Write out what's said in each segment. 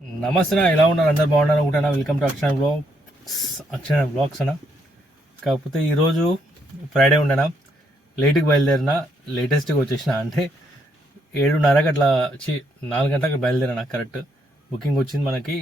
నమస్తే అన్న, ఎలా ఉన్నారు? అందరు బాగున్నారు? అనుకుంటున్నా welcome to Akshara blogs Akshara blogs అన్న. కాకపోతే ఈరోజు ఫ్రైడే ఉండనా? లేట్కి బయలుదేరిన? లేటెస్ట్గా వచ్చేసిన? అంటే ఏడున్నరకు అట్లా వచ్చి నాలుగు గంటలకు బయలుదేరిన? కరెక్ట్ బుకింగ్ వచ్చింది మనకి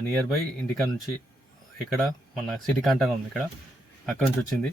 నియర్ బై ఇంటికా నుంచి ఇక్కడ మన సిటీ కాంటానా ఉంది ఇక్కడ. అక్కడ నుంచి వచ్చింది.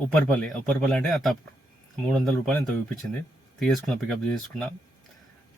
ఉప్పర్పల్లి. ఉప్పర్పల్లి అంటే అత్తాపూర్ మూడు వందల రూపాయలు ఎంత చూపించింది. తీసుకున్నా పికప్ చేసుకున్నా.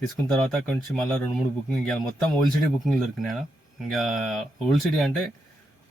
తీసుకున్న తర్వాత అక్కడ నుంచి మళ్ళీ రెండు మూడు బుకింగ్ ఇవ్వాలి మొత్తం ఓల్డ్ సిటీ బుకింగ్ దొరికినాయి ఇంకా ఓల్డ్ సిటీ అంటే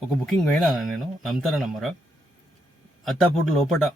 ఒక బుకింగ్ పోయినా నేను. నమ్ముతారా నమ్మరా? అత్తాపూర్ లోపల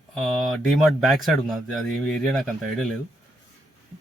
డిమార్ట్ బ్యాక్ సైడ్ ఉంది అది అది ఏరియా నాకు అంత ఐడియా లేదు.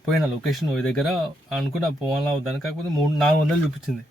పోయిన లొకేషన్ పోయి దగ్గర అనుకున్న పోవాలా వద్దాను. కాకపోతే మూడు నాలుగు వందలు చూపించింది.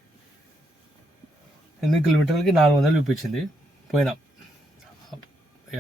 ఎనిమిది కిలోమీటర్లకి నాలుగు వందలు చూపించింది. పోయినా.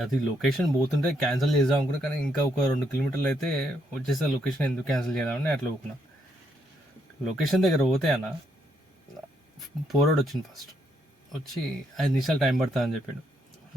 అది లొకేషన్ పోతుంటే క్యాన్సిల్ చేద్దాం అనుకున్నా. కానీ ఇంకా ఒక రెండు కిలోమీటర్లు అయితే వచ్చేసే లొకేషన్ ఎందుకు క్యాన్సిల్ చేద్దామని అట్లా ఊకున్నా. లొకేషన్ దగ్గర పోతే అన్న పోరాడు వచ్చింది ఫస్ట్ వచ్చి ఐదు నిమిషాలు టైం పడుతుంది అని చెప్పాడు.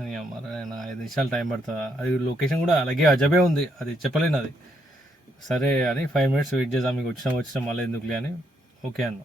అని మరి ఆయన ఐదు నిమిషాలు టైం పడుతుందా అది లొకేషన్ కూడా అలాగే అజబే ఉంది అది చెప్పలేను అది. సరే అని ఫైవ్ మినిట్స్ వెయిట్ చేద్దాం మీకు వచ్చినా వచ్చినా మళ్ళీ ఎందుకులే అని ఓకే అన్న.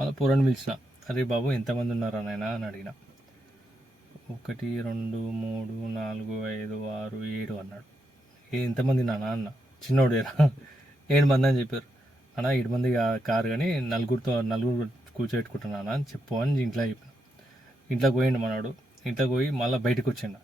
మళ్ళీ పోరని పిలిచిన. అరే బాబు ఎంతమంది ఉన్నారా నాయన? అని అడిగిన. ఒకటి రెండు మూడు నాలుగు ఐదు ఆరు ఏడు అన్నాడు. ఏ ఎంతమంది నాన్న అన్న. చిన్నోడేరా ఏడు మంది అని చెప్పారు. అన్న ఏడు మంది కారు కానీ నలుగురితో నలుగురు కూర్చోబెట్టుకుంటున్నానా అని చెప్పు అని ఇంట్లో చెప్పిన. ఇంట్లోకి పోయిండు మనవాడు ఇంట్లోకి పోయి మళ్ళీ బయటకు వచ్చిండు.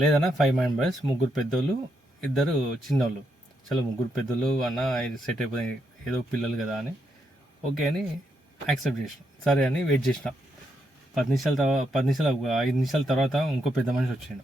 లేదన్నా ఫైవ్ మెంబర్స్ ముగ్గురు పెద్దోళ్ళు ఇద్దరు చిన్నోళ్ళు. చాలా ముగ్గురు పెద్దోళ్ళు అన్న సెట్ అయిపోయి ఏదో పిల్లలు కదా అని. ఓకే అని యాక్సెప్ట్ చేసిన. సరే అని వెయిట్ చేసిన. పది నిమిషాల తర్వాత పది నిమిషాలు ఐదు నిమిషాల తర్వాత ఇంకో పెద్ద మనిషి వచ్చిండు.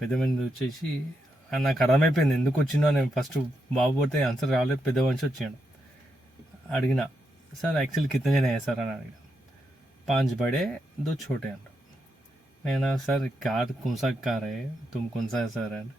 పెద్ద మనిషి వచ్చేసి నాకు అర్థమైపోయింది. ఎందుకు వచ్చిందో నేను ఫస్ట్ బాబు పోతే ఆన్సర్ రాలేదు పెద్ద మనిషి వచ్చాడు. అడిగిన సార్ యాక్చువల్ కితనే జనే है సార్ అని అడిగిన पाँच बड़े दो छोटे అంట నేను सर कार कौन सा कार है तुम कौन सा है सर అంటే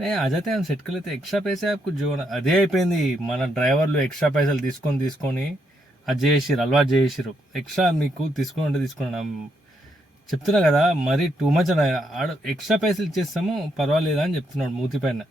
నేను అజతే అని సెట్ కలితే ఎక్స్ట్రా పైసే ఆకు జో అదే అయిపోయింది మన డ్రైవర్లు ఎక్స్ట్రా పైసలు తీసుకొని తీసుకొని అది చేసిరు అలవాటు చేసిరు ఎక్స్ట్రా మీకు తీసుకుని ఉంటే తీసుకున్నాం చెప్తున్నా కదా మరీ టూ మచ్ ఆడ ఎక్స్ట్రా పైసలు ఇచ్చేస్తాము పర్వాలేదా అని చెప్తున్నాడు మూతి పైన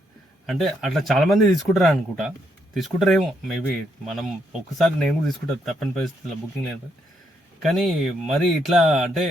అంటే అట్లా చాలా మంది తీసుకుంటారు అనుకుంటా తీసుకుంటారేమో మేబీ మనం ఒక్కసారి నేను కూడా తీసుకుంటా తప్పని పరిస్థితుల్లో బుకింగ్ లేదు కానీ మరి ఇట్లా అంటే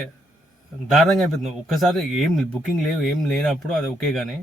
దారుణంగా అయిపోతుంది. ఒక్కసారి ఏం బుకింగ్ లేవు ఏం లేనప్పుడు అది ఓకే కానీ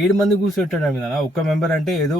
ఏడు మంది కూర్చోబెట్టాడు మీద. ఒక్క మెంబర్ అంటే ఏదో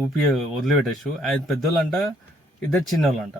ఊపి వదిలిపెట్టచ్చు అది పెద్దోళ్ళు అంట ఇద్దరు చిన్నోళ్ళు అంట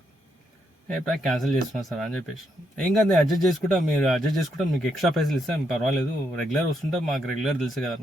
ఎప్పుడైనా క్యాన్సిల్ చేస్తున్నా సార్ అని చెప్పేసి. ఏం కాదు నేను అడ్జస్ట్ చేసుకుంటా మీరు అడ్జస్ట్ చేసుకుంటా మీకు ఎక్స్ట్రా పైసలు ఇస్తాం పర్వాలేదు రెగ్యులర్ వస్తుంటే మాకు రెగ్యులర్ తెలుసు కదా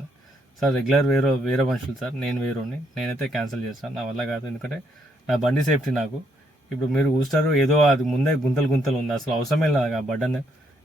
సార్ రెగ్యులర్ వేరే వేరే మనుషులు సార్. నేను వేరేని. నేనైతే క్యాన్సిల్ చేస్తాను నా వల్ల కాదు. ఎందుకంటే నా బండి సేఫ్టీ నాకు. ఇప్పుడు మీరు చూస్తారు ఏదో అది ముందే గుంతలు గుంతలు ఉంది. అసలు అవసరమే లేదు నాకు ఆ బడ్డన్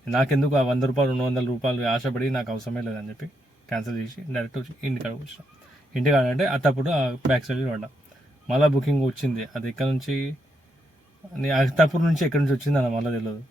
నాకెందుకు ఆ వంద రూపాయలు రెండు వందల రూపాయలు ఆశపడి నాకు అవసరమే లేదని చెప్పి క్యాన్సిల్ చేసి డైరెక్ట్ వచ్చి ఇంటికాడ వచ్చిన. ఇంటికాడ అంటే అత్తప్పుడు ఆ బ్యాక్ సైడ్ పడ్డా. మళ్ళీ బుకింగ్ వచ్చింది. అది ఎక్కడి నుంచి? నీ అత్తాపూర్ నుంచి ఎక్కడి నుంచి వచ్చింది అన్న మళ్ళీ తెలియదు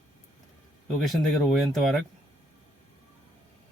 లొకేషన్ దగ్గర పోయేంత వరకు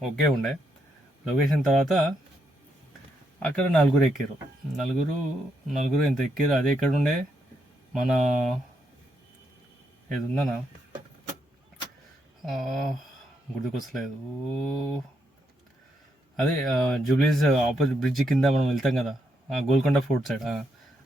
ఓకే ఉండే. లొకేషన్ తర్వాత అక్కడ నలుగురు ఎక్కారు నలుగురు నలుగురు ఎంత ఎక్కారు అదే ఎక్కడ ఉండే మన ఏది ఉందనా గుర్తుకొస్తలేదు. అదే జూబ్లీస్ ఆపోజిట్ బ్రిడ్జ్ కింద మనం వెళ్తాం కదా? Golconda fort side.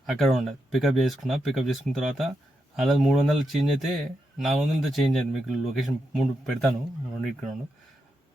అక్కడ ఉండదు పికప్ చేసుకున్నా. పికప్ చేసుకున్న తర్వాత అలా మూడు వందలు చేంజ్ అయితే నాలుగు వందలతో చేంజ్ అయింది. మీకు లొకేషన్ మూడు పెడతాను. రెండింటికి రెండు.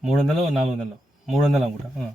మూడు వందలు నాలుగు వందలు. మూడు వందలు అనుకుంటా.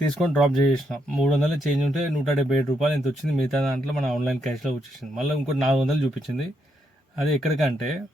తీసుకొని డ్రాప్ చేసేసిన. మూడు వందలు చేంజ్ ఉంటే నూట డెబ్బై ఏడు రూపాయలు ఎంత వచ్చింది మిగతా దాంట్లో మన ఆన్లైన్ క్యాష్లో వచ్చేసింది. మళ్ళీ ఇంకో నాలుగు వందలు చూపించింది. అది ఎక్కడికంటే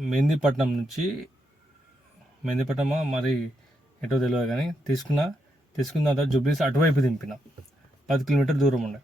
మెహందీపట్నం నుంచి మెహందీపట్నమా? మరి ఎటో తెలియదు కానీ తీసుకున్న. తీసుకున్న తర్వాత జుబ్లీస్ అటువైపు దింపిన. పది కిలోమీటర్ దూరం ఉండే.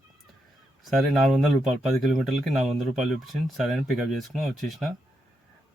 సరే నాలుగు వందల రూపాయలు. పది కిలోమీటర్లకి నాలుగు వందల రూపాయలు చూపించింది. సరే అని పికప్ చేసుకున్నా వచ్చేసిన.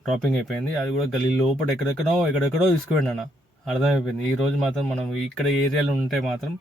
డ్రాపింగ్ అయిపోయింది. అది కూడా గల్లీ లోపల ఎక్కడెక్కడో ఎక్కడెక్కడో తీసుకువెళ్ళాను అర్థమైపోయింది. ఈ రోజు మాత్రం మనం ఇక్కడ ఏరియాలో ఉంటే మాత్రం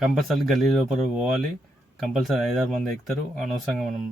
కంపల్సరీ గల్లీ లోపల పోవాలి. కంపల్సరీ ఐదారు మంది ఎక్కుతారు. అనవసరంగా మనం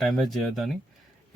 టైం వేస్ట్ చేయొద్దని.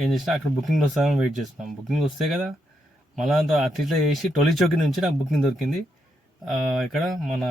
ఏం చేసినా అక్కడ బుకింగ్ వస్తామని వెయిట్ చేస్తున్నాం. బుకింగ్ వస్తే కదా మళ్ళా అంతా అట్లా చేసి టొలి చౌకి నుంచి నాకు బుకింగ్ దొరికింది. ఇక్కడ మన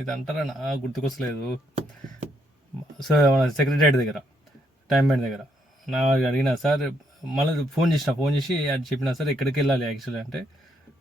ఇది అంటారా నా గుర్తుకొస్తలేదు. సో మన సెక్రటరీ దగ్గర టైం బ్యాండ్ దగ్గర. నా అడిగిన సార్ మళ్ళీ ఫోన్ చేసిన ఫోన్ చేసి అది చెప్పినా సార్ ఎక్కడికి వెళ్ళాలి యాక్చువల్లీ అంటే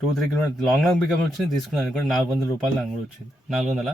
two three kilometer long long pickup వచ్చింది తీసుకున్నాను కూడా నాలుగు వందల రూపాయలు నాకు కూడా వచ్చింది. నాలుగు వందల?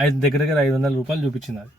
ఐదు దగ్గర దగ్గర ఐదు వందల రూపాయలు చూపించింది అది.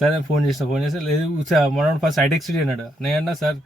సరే ఫోన్ చేసిన ఫోన్ చేస్తే లేదు మన ఫస్ట్ హైటెక్ సిటీ అన్నాడు. నేను అన్నా సార్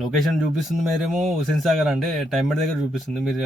లొకేషన్ చూపిస్తుంది మీరేమో హుసేన్ సాగర్ అంటే టైం దగ్గర చూపిస్తుంది మీరు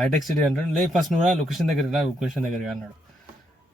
హైటెక్ సిటీ అంటాడు లేదు ఫస్ట్ నువ్వు రా లొకేషన్ దగ్గర రా లొకేషన్ దగ్గర అన్నాడు.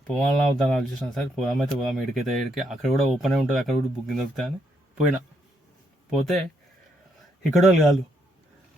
పోవాలా వద్దని ఆలోచిస్తాను సార్ పోదామైతే పోదాం ఎడికైతే ఎడికి అక్కడ కూడా ఓపెన్ ఉంటుంది అక్కడ కూడా బుకింగ్ దొరుకుతాయని పోయినా. పోతే ఇక్కడ వాళ్ళు కాదు.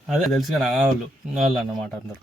అదే తెలుసు కానీ వాళ్ళు వాళ్ళు అన్నమాట అందరు.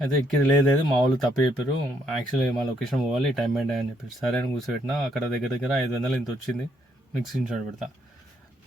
అయితే ఇక్కడ లేదు మా వాళ్ళు తప్పు చెప్పారు. యాక్చువల్లీ మా లొకేషన్ పోవాలి టైం ఏంటి అని చెప్పి సరే అని కూర్చోబెట్టినా అక్కడ దగ్గర దగ్గర ఐదు వందలు ఇంత వచ్చింది. మిక్స్ ఇన్షాట్ పెడతా.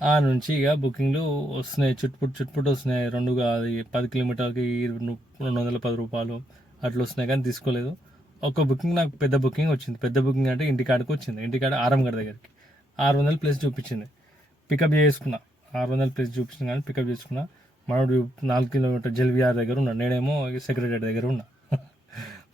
ఆ నుంచి ఇక బుకింగ్లు వస్తున్నాయి. చుట్టుపుట్ చుట్టుపుట్టు వస్తున్నాయి. రెండు అది పది కిలోమీటర్కి రెండు వందల పది రూపాయలు అట్లా వస్తున్నాయి కానీ తీసుకోలేదు. ఒక బుకింగ్ నాకు పెద్ద బుకింగ్ వచ్చింది. పెద్ద బుకింగ్ అంటే ఇంటికాడకి వచ్చింది. ఇంటికాడ ఆరంగడ్ దగ్గరికి. ఆరు వందల ప్లేస్ చూపించింది. పికప్ చేసుకున్నా. ఆరు వందల ప్లేస్ చూపించింది కానీ పికప్ చేసుకున్నా. మనోడు నాలుగు కిలోమీటర్ జల్విఆర్ దగ్గర ఉన్నా. నేనేమో సెక్రటరీ దగ్గర ఉన్నా.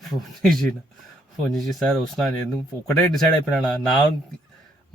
ఫోన్ చేసిన. ఫోన్ చేసి సార్ వస్తున్నా. ఎందుకు ఒకటే డిసైడ్ అయిపోయినా నా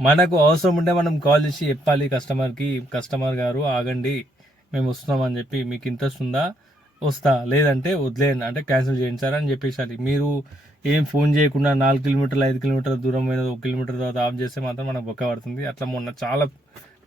మనకు అవసరం ఉంటే మనం కాల్ చేసి చెప్పాలి కస్టమర్కి కస్టమర్ గారు ఆగండి. మేము వస్తున్నామని చెప్పి మీకు ఇంట్రెస్ట్ ఉందా? వస్తా. లేదంటే వదిలేయండి. అంటే క్యాన్సిల్ చేయండి సార్ అని చెప్పేసారి. మీరు ఏం ఫోన్ చేయకుండా నాలుగు కిలోమీటర్లు ఐదు కిలోమీటర్ల దూరం పోయిన ఒక కిలోమీటర్ తర్వాత ఆఫ్ చేస్తే మాత్రం మనకు బొక్క పడుతుంది. అట్లా మొన్న చాలా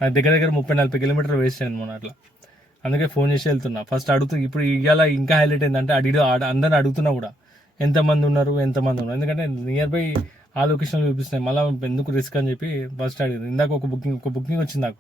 దగ్గర దగ్గర ముప్పై నలభై కిలోమీటర్ వేస్ట్ అయింది మొన్న అట్లా. అందుకే ఫోన్ చేసి వెళ్తున్నా. ఫస్ట్ అడుగుతూ ఇప్పుడు ఇవాళ ఇంకా హైలైట్ ఏంటంటే అడిగి అందరిని అడుగుతున్నా కూడా. ఎంతమంది ఉన్నారు ఎంతమంది ఉన్నారు. ఎందుకంటే నియర్ బై ఆ లొకేషన్లో చూపిస్తున్నాయి. మళ్ళీ ఎందుకు రిస్క్ అని చెప్పి ఫస్ట్ అడిగింది. ఇందాక ఒక బుకింగ్ ఒక బుకింగ్ వచ్చింది నాకు.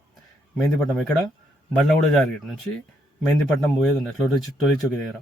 మెహందీపట్నం ఎక్కడ? బండగూడ జార్గేట్ నుంచి మెహందీపట్నం పోయేది ఉండే టోలీ టోలీ చౌకి దగ్గర.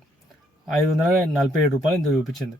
ఐదు వందల నలభై ఏడు రూపాయలు ఇంత చూపించింది.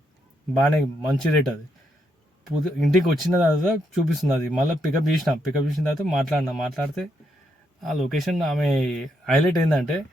బాగానే మంచి రేట్ అది. ఇంటికి వచ్చిన తర్వాత చూపిస్తుంది అది. మళ్ళీ పికప్ చేసిన. పికప్ చేసిన తర్వాత మాట్లాడినా. మాట్లాడితే ఆ లొకేషన్ ఆమె హైలైట్ ఏంటంటే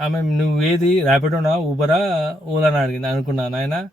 ఆమె నువ్వు ఏది ర్యాపిడోనా ఊబరా ఓలా అని అడిగింది. అనుకున్నా నాయన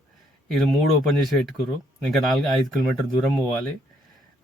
వీళ్ళు మూడు ఓపెన్ చేసి పెట్టుకురు ఇంకా నాలుగు ఐదు కిలోమీటర్ దూరం పోవాలి.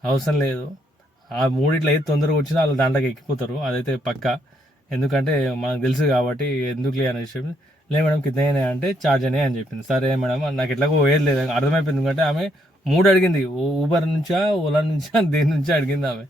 అవసరం లేదు. ఆ మూడిట్లో ఏది తొందరగా వచ్చినా వాళ్ళు దాంట్లోకి ఎక్కిపోతారు. అదైతే పక్క. ఎందుకంటే మనకు తెలుసు కాబట్టి ఎందుకులే అనే విషయం. లే మేడం కింద అంటే ఛార్జ్ అనే అని చెప్పింది. సరే మేడం నాకు ఎట్లాగో వేయలేదు లేదు. అర్థమైపోయింది ఎందుకంటే ఆమె మూడు అడిగింది. ఊబర్ నుంచా ఓలా నుంచా దేని నుంచా అడిగింది ఆమె.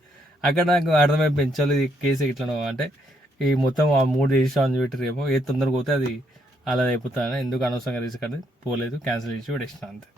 అక్కడ నాకు అర్థమైపోయింది. చలో ఈ కేసు ఇట్లా అంటే ఈ మొత్తం ఆ మూడు చేసి అని పెట్టారేమో ఏది తొందరగా పోతే అది అలా అయిపోతాను ఎందుకు అనవసరంగా రిస్క్ అని పోలేదు. క్యాన్సిల్ చేసి పెట్టేసిన అంతే.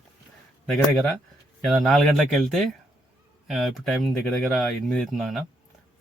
దగ్గర దగ్గర ఇలా నాలుగు గంటలకు వెళ్తే ఇప్పుడు టైం దగ్గర దగ్గర ఎనిమిది అవుతుందా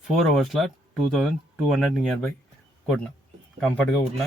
ఫోర్ అవర్స్లో two thousand two hundred nearby కొట్టిన. కంఫర్ట్గా ఉన్నా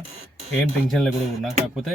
ఏం టెన్షన్ లేకుండా ఉన్నా. కాకపోతే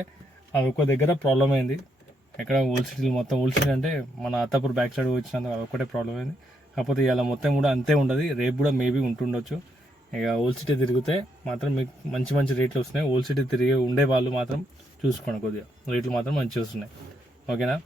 అది ఒక్క దగ్గర ప్రాబ్లం అయింది. ఎక్కడ ఓల్డ్ మొత్తం ఓల్డ్ అంటే మన అత్తాపూర్ బ్యాక్ సైడ్ వచ్చినందుకు అది ఒక్కటే ప్రాబ్లం అయింది. కాకపోతే ఇలా మొత్తం కూడా అంతే ఉండదు. రేపు కూడా మేబీ ఉంటుండొచ్చు. ఇక ఓల్డ్ సిటీ తిరిగితే మాత్రం మీకు మంచి మంచి రేట్లు వస్తున్నాయి. ఓల్డ్ సిటీ తిరిగి ఉండే వాళ్ళు మాత్రం చూసుకోండి కొద్దిగా. రేట్లు మాత్రం మంచిగా వస్తున్నాయి. ఓకేనా?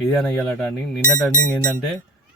ఇది అని ఇవాళ టర్నింగ్ నిన్న టర్నింగ్ ఏంటంటే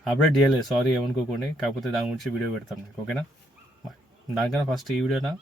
అప్డేట్ చేయలేదు. సారీ ఏమనుకోకండి. కాకపోతే దాని గురించి వీడియో పెడతాను. మీకు ఓకేనా దానికన్నా ఫస్ట్ ఈ వీడియోనా?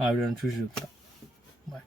ఆ వీడియోని చూసి చూపుతా బాయ్